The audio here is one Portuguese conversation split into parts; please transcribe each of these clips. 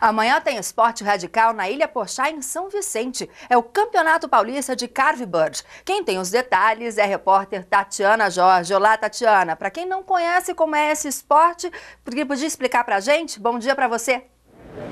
Amanhã tem esporte radical na Ilha Pochá, em São Vicente. É o Campeonato Paulista de Carvebird. Quem tem os detalhes é a repórter Tatiana Jorge. Olá, Tatiana. Para quem não conhece como é esse esporte, podia explicar para a gente? Bom dia para você.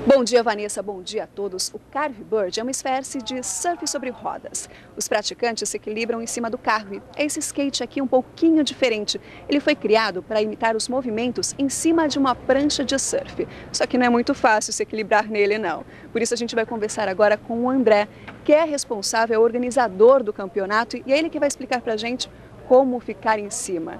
Bom dia, Vanessa. Bom dia a todos. O Carve Bird é uma espécie de surf sobre rodas. Os praticantes se equilibram em cima do carve. Esse skate aqui é um pouquinho diferente. Ele foi criado para imitar os movimentos em cima de uma prancha de surf. Só que não é muito fácil se equilibrar nele, não. Por isso a gente vai conversar agora com o André, que é responsável, é organizador do campeonato e é ele que vai explicar para a gente como ficar em cima.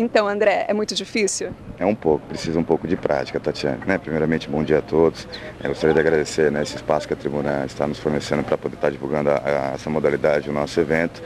Então, André, é muito difícil? É um pouco, precisa um pouco de prática, Tatiana. Né? Primeiramente, bom dia a todos. Eu gostaria de agradecer né, esse espaço que a tribuna está nos fornecendo para poder estar divulgando a, a, essa modalidade, o nosso evento.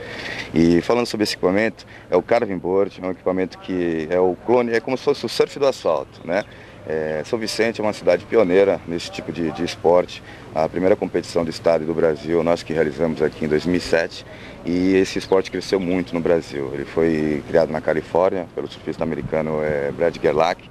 E falando sobre esse equipamento, é o Carving Board, é um equipamento que é o clone, é como se fosse o surf do asfalto, né? É, São Vicente é uma cidade pioneira nesse tipo de, de, esporte. A primeira competição do estado e do Brasil, nós que realizamos aqui em 2007. E esse esporte cresceu muito no Brasil. Ele foi criado na Califórnia pelo surfista americano é, Brad Gerlach.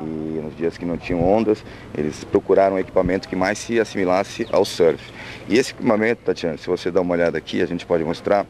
E nos dias que não tinham ondas, eles procuraram um equipamento que mais se assimilasse ao surf. E esse equipamento, Tatiana, se você dá uma olhada aqui, a gente pode mostrar,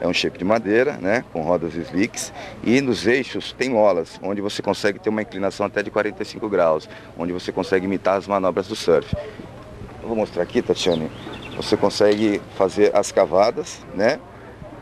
é um shape de madeira, né, com rodas slicks, e nos eixos tem molas, onde você consegue ter uma inclinação até de 45 graus, onde você consegue imitar as manobras do surf. Eu vou mostrar aqui, Tatiane, você consegue fazer as cavadas, né,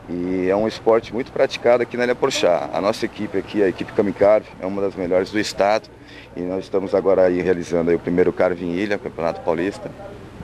e é um esporte muito praticado aqui na Ilha Porchá. A nossa equipe aqui, a equipe Kamikaze, é uma das melhores do estado, e nós estamos agora aí realizando aí o primeiro Carve em Ilha, Campeonato Paulista,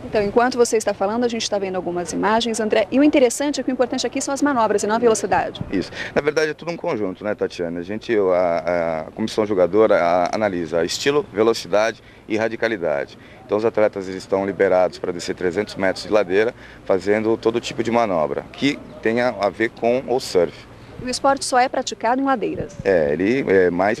então, enquanto você está falando, a gente está vendo algumas imagens, André. E o interessante é que o importante aqui são as manobras e não a velocidade. Isso. Na verdade, é tudo um conjunto, né, Tatiana? A gente, a, a comissão jogadora a, analisa estilo, velocidade e radicalidade. Então, os atletas estão liberados para descer 300 metros de ladeira, fazendo todo tipo de manobra que tenha a ver com o surf. O esporte só é praticado em ladeiras? É, ele é mais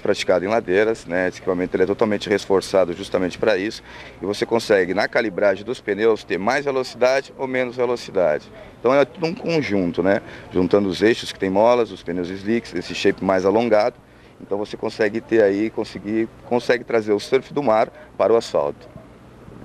praticado em ladeiras, né? Esse equipamento ele é totalmente reforçado justamente para isso. E você consegue, na calibragem dos pneus, ter mais velocidade ou menos velocidade. Então é tudo um conjunto, né? Juntando os eixos que tem molas, os pneus slicks, esse shape mais alongado. Então você consegue ter aí, conseguir, consegue trazer o surf do mar para o asfalto.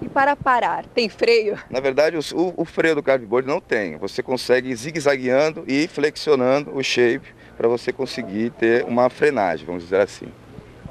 E para parar, tem freio? Na verdade, o, o freio do carveboard não tem. Você consegue zigue-zagueando e flexionando o shape para você conseguir ter uma frenagem, vamos dizer assim.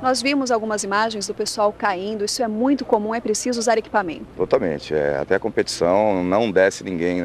Nós vimos algumas imagens do pessoal caindo, isso é muito comum, é preciso usar equipamento. Totalmente, é, até a competição não desce ninguém,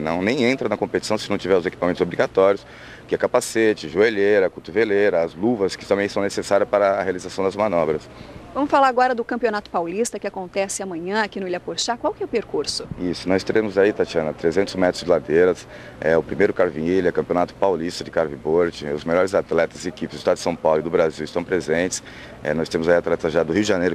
não, nem entra na competição se não tiver os equipamentos obrigatórios, que é capacete, joelheira, cotoveleira, as luvas que também são necessárias para a realização das manobras. Vamos falar agora do Campeonato Paulista que acontece amanhã aqui no Ilha Porchá. Qual que é o percurso? Isso, nós teremos aí, Tatiana, 300 metros de ladeiras, é o primeiro Carvinhilha, Campeonato Paulista de Carveboard. Os melhores atletas e equipes do estado de São Paulo e do Brasil estão presentes. É, nós temos aí atletas já do Rio de Janeiro,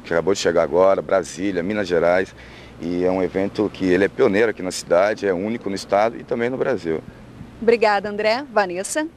que acabou de chegar agora, Brasília, Minas Gerais. E é um evento que ele é pioneiro aqui na cidade, é único no estado e também no Brasil. Obrigada, André. Vanessa?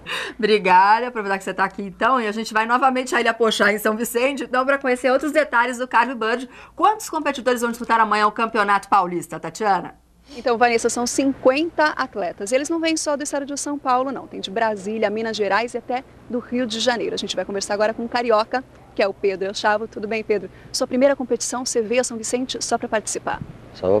Obrigada, aproveitar que você está aqui então. E a gente vai novamente à Ilha Pochá, em São Vicente, então, para conhecer outros detalhes do Carve Bird. Quantos competidores vão disputar amanhã o Campeonato Paulista, Tatiana? Então, Vanessa, são 50 atletas. Eles não vêm só do estado de São Paulo, não. Tem de Brasília, Minas Gerais e até do Rio de Janeiro. A gente vai conversar agora com um carioca, que é o Pedro Chavo. Tudo bem, Pedro? Sua primeira competição, você veio a São Vicente só para participar? Só para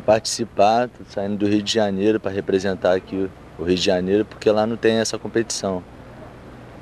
participar, tô saindo do Rio de Janeiro para representar aqui o Rio de Janeiro, porque lá não tem essa competição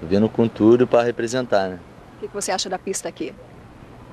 vindo com tudo para representar, né? O que, que você acha da pista aqui?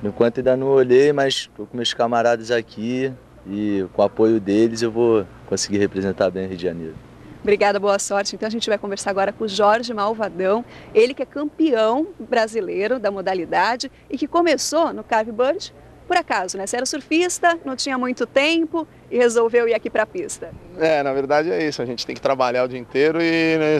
Enquanto ainda não olhei, mas estou com meus camaradas aqui e com o apoio deles eu vou conseguir representar bem o Rio de Janeiro. Obrigada, boa sorte. Então a gente vai conversar agora com o Jorge Malvadão, ele que é campeão brasileiro da modalidade e que começou no Cave Bird por acaso, né? Você era surfista, não tinha muito tempo e resolveu ir aqui para a pista. É, na verdade é isso. A gente tem que trabalhar o dia inteiro e né,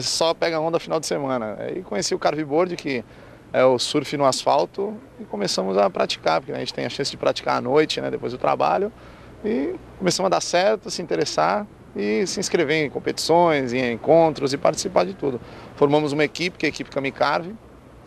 só pega onda final de semana. Aí conheci o carveboard, que é o surf no asfalto, e começamos a praticar, porque a gente tem a chance de praticar à noite, né, depois do trabalho. E começamos a dar certo, se interessar e se inscrever em competições, em encontros e participar de tudo. Formamos uma equipe, que é a equipe Kamicarve,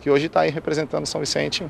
que hoje está aí representando São Vicente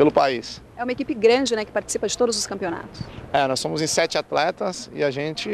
pelo país. É uma equipe grande, né, que participa de todos os campeonatos. É, nós somos em sete atletas e a gente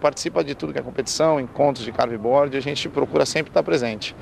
participa de tudo que é competição, encontros de carveboard, e a gente procura sempre estar presente.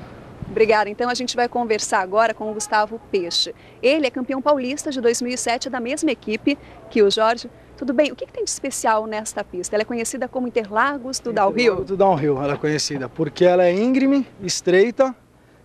Obrigada. Então a gente vai conversar agora com o Gustavo Peixe. Ele é campeão paulista de 2007 da mesma equipe que o Jorge. Tudo bem, o que, que tem de especial nesta pista? Ela é conhecida como Interlagos do Downhill? Do Downhill, ela é conhecida, porque ela é íngreme, estreita,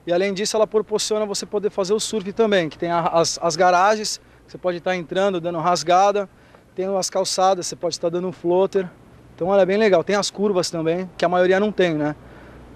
e além disso ela proporciona você poder fazer o surf também, que tem as, as garagens, você pode estar entrando, dando rasgada, tem as calçadas, você pode estar dando um floater, então ela é bem legal. Tem as curvas também, que a maioria não tem, né?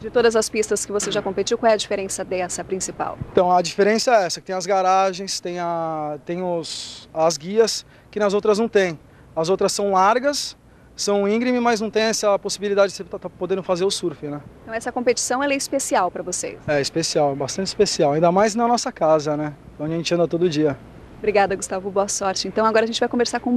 De todas as pistas que você já competiu, qual é a diferença dessa principal? Então a diferença é essa, que tem as garagens, tem, a, tem os, as guias, que nas outras não tem. As outras são largas, são íngreme, mas não tem essa possibilidade de você estar tá, tá podendo fazer o surf, né? Então essa competição é especial para vocês? É, especial, bastante especial. Ainda mais na nossa casa, né? Onde a gente anda todo dia. Obrigada, Gustavo. Boa sorte. Então agora a gente vai conversar com o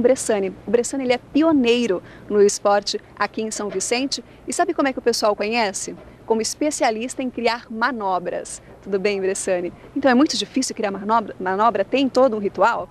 Bressani. O Bressani ele é pioneiro no esporte aqui em São Vicente. E sabe como é que o pessoal conhece? Como especialista em criar manobras. Tudo bem, Bressani? Então é muito difícil criar manobra? Manobra tem todo um ritual?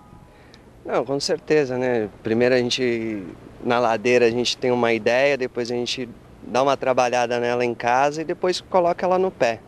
Não, com certeza, né? Primeiro a gente, na ladeira, a gente tem uma ideia, depois a gente dá uma trabalhada nela em casa e depois coloca ela no pé.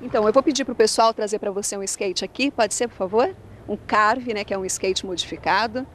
Então, eu vou pedir para o pessoal trazer para você um skate aqui, pode ser, por favor? Um Carve, né, que é um skate modificado.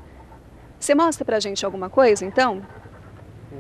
Você mostra para a gente alguma coisa, então?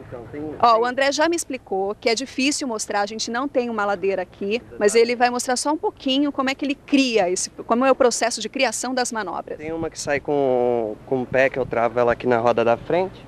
Então, tem, Ó, o André já me explicou que é difícil mostrar, a gente não tem uma ladeira aqui, mas ele vai mostrar só um pouquinho como é que ele cria, esse, como é o processo de criação das manobras. Tem uma que sai com, com o pé, que eu travo ela aqui na roda da frente,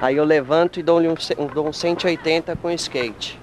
aí eu levanto e dou-lhe um, dou um 180 com skate.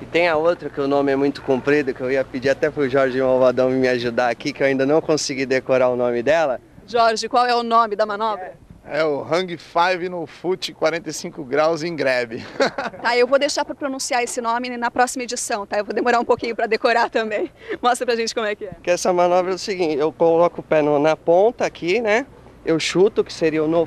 E tem a outra que o nome é muito comprido, que eu ia pedir até pro Jorge Malvadão me ajudar aqui, que eu ainda não consegui decorar o nome dela. Jorge, qual é o nome da manobra? É. É o Hang 5 no foot 45 graus em grebe. Tá, eu vou deixar para pronunciar esse nome na próxima edição, tá? Eu vou demorar um pouquinho para decorar também. Mostra pra gente como é que é. Que essa manobra é o seguinte, eu coloco o pé no, na ponta aqui, né? Eu chuto, que seria o no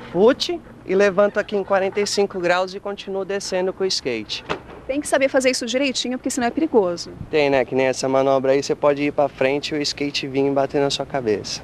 foot, e levanto aqui em 45 graus e continuo descendo com o skate. Tem que saber fazer isso direitinho, porque senão é perigoso. Tem, né? Que nem essa manobra aí, você pode ir para frente e o skate vir e bater na sua cabeça.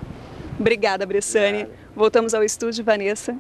Obrigada, Bressani. Obrigado. Voltamos ao estúdio, Vanessa.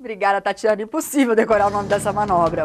Obrigada, Tatiana. Impossível decorar o nome dessa manobra.